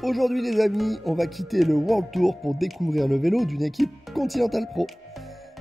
Aujourd'hui les amis, on va quitter le World Tour pour découvrir le vélo d'une équipe Continental Pro.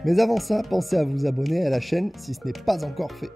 Mais avant ça, pensez à vous abonner à la chaîne si ce n'est pas encore fait.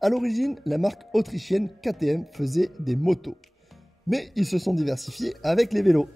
A l'origine, la marque autrichienne KTM faisait des motos. Mais ils se sont diversifiés avec les vélos.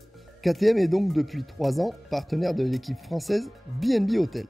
KTM est donc depuis 3 ans partenaire de l'équipe française BNB Hotel.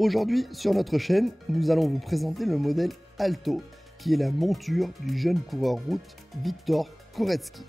Aujourd'hui, sur notre chaîne, nous allons vous présenter le modèle Alto, qui est la monture du jeune coureur route Victor Koretsky.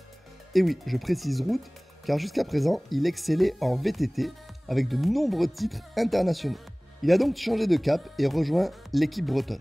Et oui, je précise route, car jusqu'à présent, il excellait en VTT avec de nombreux titres internationaux. Il a donc changé de cap et rejoint l'équipe bretonne.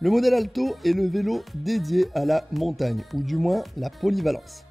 Le modèle Alto est le vélo dédié à la montagne, ou du moins la polyvalence.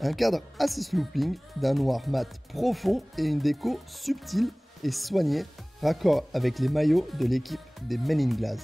Un cadre assez slooping, d'un noir mat profond et une déco subtile et soignée, raccord avec les maillots de l'équipe des Men in.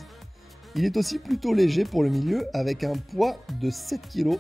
Il est aussi plutôt léger pour le milieu avec un poids de 7,56 kg,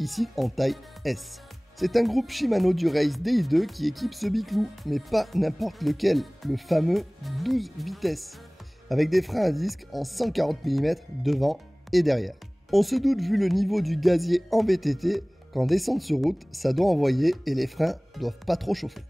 ici en taille S. C'est un groupe Shimano du Race DI2 qui équipe ce biclou, mais pas n'importe lequel, le fameux 12 vitesses, avec des freins à disque en 140 mm devant et derrière. On se doute vu le niveau du gazier en VTT, qu'en descente sur route, ça doit envoyer et les freins doivent pas trop chauffer.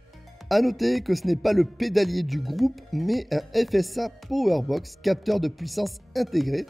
A noter que ce n'est pas le pédalier du groupe, mais un FSA Powerbox capteur de puissance intégré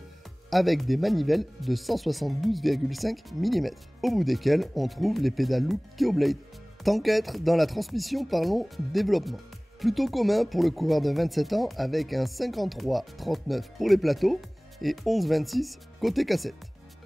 avec des manivelles de 172,5 mm, au bout desquelles on trouve les pédales look Keoblade. Tant qu'être dans la transmission, parlons développement. Plutôt commun pour le coureur de 27 ans avec un 53-39 pour les plateaux et 11-26 côté cassette.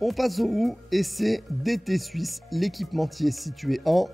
On passe aux roues et c'est DT Suisse, l'équipementier situé en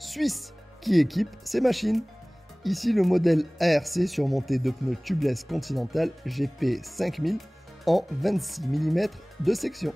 Suisse qui équipe ces machines. Ici le modèle ARC surmonté de pneus tubeless Continental GP 5000 en 26 mm de section.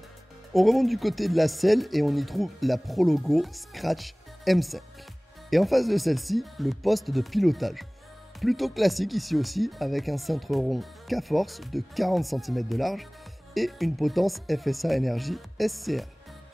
On remonte du côté de la selle et on y trouve la Prologo Scratch M5. Et en face de celle-ci, le poste de pilotage. Plutôt classique ici aussi, avec un cintre rond K-Force de 40 cm de large et une potence FSA Energy SCR.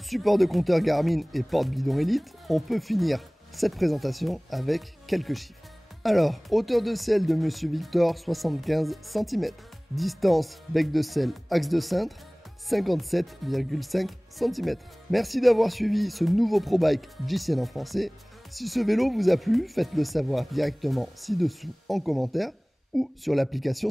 Support de compteur Garmin et porte-bidon Elite, on peut finir cette présentation avec quelques chiffres. Alors, hauteur de selle de Monsieur Victor 75 cm. Distance bec de selle axe de cintre 57,5 cm. Merci d'avoir suivi ce nouveau Pro Bike GCN en français. Si ce vélo vous a plu, faites-le savoir directement ci-dessous en commentaire ou sur l'application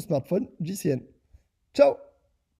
smartphone GCN. Ciao